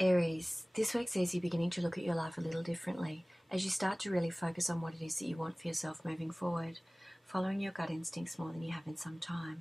Aries, this week sees you beginning to look at your life a little differently as you start to really focus on what it is that you want for yourself moving forward, following your gut instincts more than you have in some time.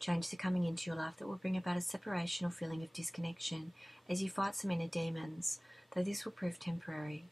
Changes are coming into your life that will bring about a separation or feeling of disconnection as you fight some inner demons, though this will prove temporary.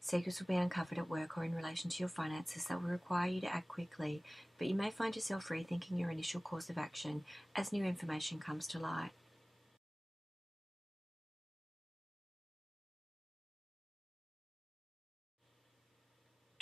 Secrets will be uncovered at work or in relation to your finances that will require you to act quickly, but you may find yourself rethinking your initial course of action as new information comes to light.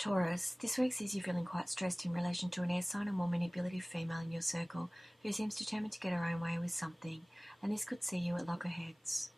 Taurus, this week sees you feeling quite stressed in relation to an air sign or more manipulative female in your circle who seems determined to get her own way with something, and this could see you at loggerheads.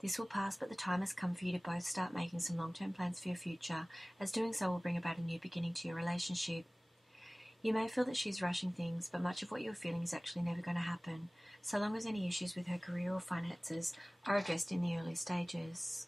This will pass, but the time has come for you to both start making some long term plans for your future, as doing so will bring about a new beginning to your relationship. You may feel that she's rushing things, but much of what you're feeling is actually never going to happen, so long as any issues with her career or finances are addressed in the early stages.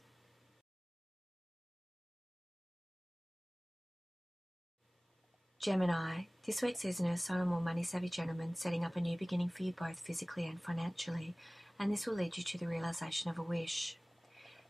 Gemini, this week sees an Earth more money savvy gentleman setting up a new beginning for you both physically and financially, and this will lead you to the realization of a wish.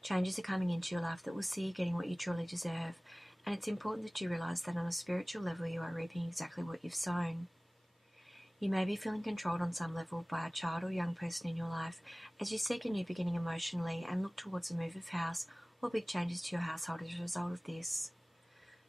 Changes are coming into your life that will see you getting what you truly deserve, and it's important that you realize that on a spiritual level you are reaping exactly what you've sown. You may be feeling controlled on some level by a child or young person in your life as you seek a new beginning emotionally and look towards a move of house or big changes to your household as a result of this.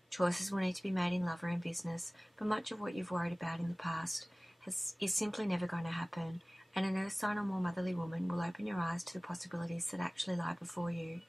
Choices will need to be made in love or in business, but much of what you've worried about in the past has, is simply never going to happen, and an earth sign or more motherly woman will open your eyes to the possibilities that actually lie before you.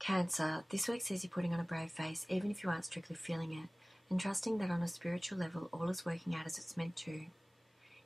Cancer, this week sees you putting on a brave face even if you aren't strictly feeling it, and trusting that on a spiritual level all is working out as it's meant to.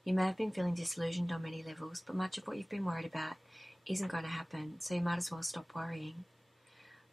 You may have been feeling disillusioned on many levels, but much of what you've been worried about isn't going to happen, so you might as well stop worrying.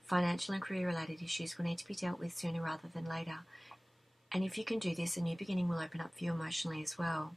Financial and career related issues will need to be dealt with sooner rather than later, and if you can do this, a new beginning will open up for you emotionally as well.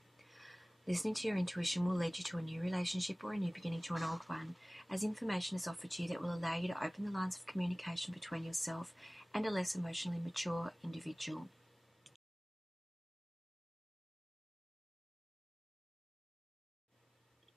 Listening to your intuition will lead you to a new relationship or a new beginning to an old one, as information is offered to you that will allow you to open the lines of communication between yourself and a less emotionally mature individual.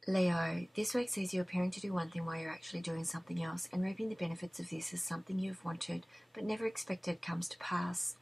Leo, this week sees you appearing to do one thing while you're actually doing something else, and reaping the benefits of this as something you've wanted but never expected comes to pass,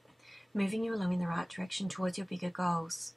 moving you along in the right direction towards your bigger goals.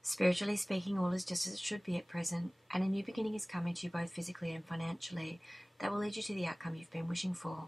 Spiritually speaking, all is just as it should be at present, and a new beginning is coming to you both physically and financially that will lead you to the outcome you've been wishing for.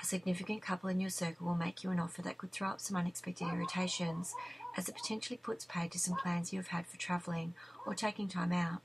A significant couple in your circle will make you an offer that could throw up some unexpected irritations, as it potentially puts paid to some plans you have had for travelling or taking time out.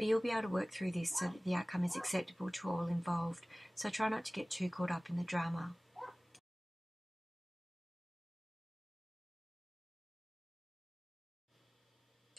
But you'll be able to work through this so that the outcome is acceptable to all involved, so try not to get too caught up in the drama.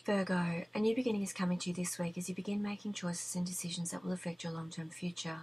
Virgo, a new beginning is coming to you this week as you begin making choices and decisions that will affect your long term future.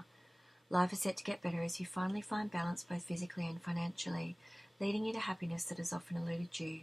Life is set to get better as you finally find balance both physically and financially, leading you to happiness that has often eluded you.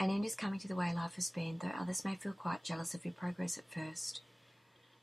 An end is coming to the way life has been, though others may feel quite jealous of your progress at first.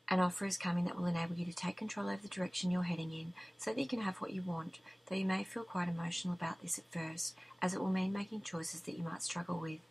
An offer is coming that will enable you to take control over the direction you're heading in so that you can have what you want, though you may feel quite emotional about this at first, as it will mean making choices that you might struggle with.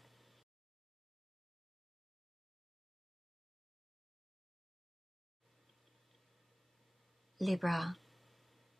Libra.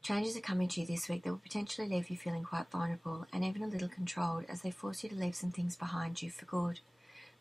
Changes are coming to you this week that will potentially leave you feeling quite vulnerable and even a little controlled as they force you to leave some things behind you for good.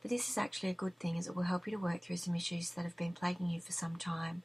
But this is actually a good thing as it will help you to work through some issues that have been plaguing you for some time,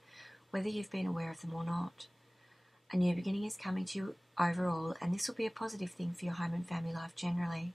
whether you've been aware of them or not. A new beginning is coming to you overall, and this will be a positive thing for your home and family life generally.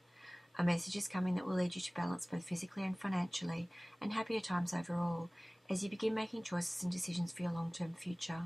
A message is coming that will lead you to balance both physically and financially, and happier times overall, as you begin making choices and decisions for your long term future.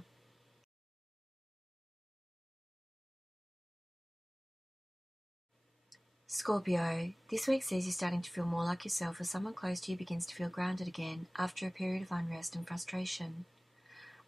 Scorpio, this week sees you starting to feel more like yourself as someone close to you begins to feel grounded again after a period of unrest and frustration.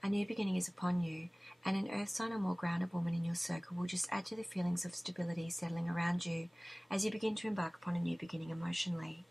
A new beginning is upon you, and an earth sign or more grounded woman in your circle will just add to the feelings of stability settling around you as you begin to embark upon a new beginning emotionally.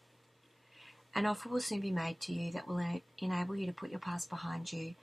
An offer will soon be made to you that will enable you to put your past behind you,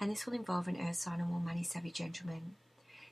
and this will involve an earth sign or more money savvy gentleman.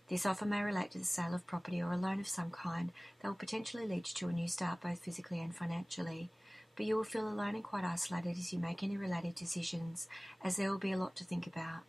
This offer may relate to the sale of property or a loan of some kind that will potentially lead you to a new start both physically and financially, but you will feel alone and quite isolated as you make any related decisions, as there will be a lot to think about.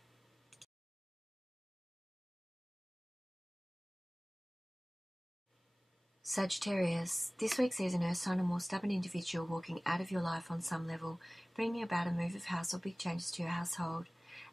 Sagittarius, this week sees an earth sign or more stubborn individual walking out of your life on some level, bringing about a move of house or big changes to your household,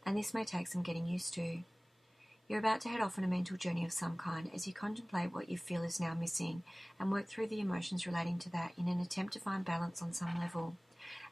and this may take some getting used to. You're about to head off on a mental journey of some kind as you contemplate what you feel is now missing and work through the emotions relating to that in an attempt to find balance on some level.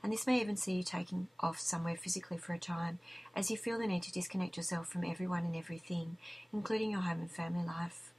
And this may even see you taking off somewhere physically for a time as you feel the need to disconnect yourself from everyone and everything, including your home and family life.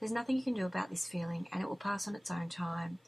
There's nothing you can do about this feeling, and it will pass on its own time.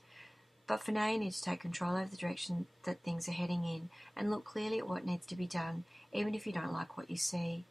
But for now, you need to take control over the direction that things are heading in and look clearly at what needs to be done, even if you don't like what you see.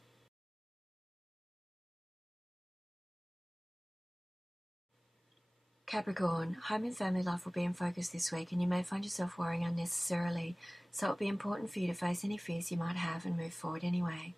Capricorn, home and family life will be in focus this week, and you may find yourself worrying unnecessarily, so it'll be important for you to face any fears you might have and move forward anyway.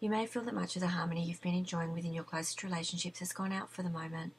You may feel that much of the harmony you've been enjoying within your closest relationships has gone out for the moment,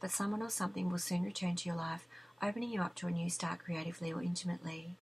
but someone or something will soon return to your life, opening you up to a new start creatively or intimately.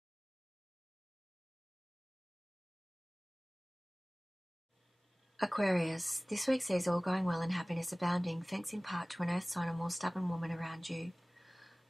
Aquarius, this week sees all going well and happiness abounding, thanks in part to an earth sign or more stubborn woman around you.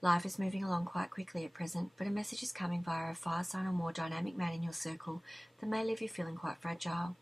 Life is moving along quite quickly at present, but a message is coming via a fire sign or more dynamic man in your circle that may leave you feeling quite fragile.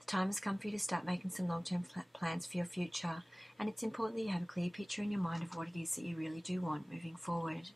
The time has come for you to start making some long term plans for your future, and it's important that you have a clear picture in your mind of what it is that you really do want moving forward.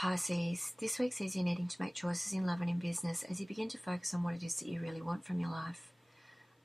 Pisces, this week sees you needing to make choices in love and in business as you begin to focus on what it is that you really want from your life.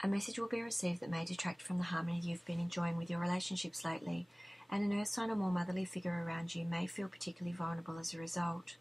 A message will be received that may detract from the harmony you've been enjoying with your relationships lately, and an earth sign or more motherly figure around you may feel particularly vulnerable as a result.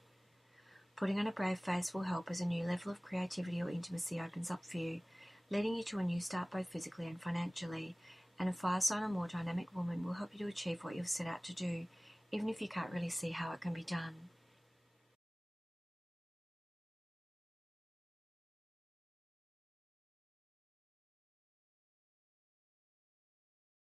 Putting on a brave face will help as a new level of creativity or intimacy opens up for you, leading you to a new start both physically and financially. And a fire sign or more dynamic woman will help you to achieve what you've set out to do, even if you can't really see how it can be done.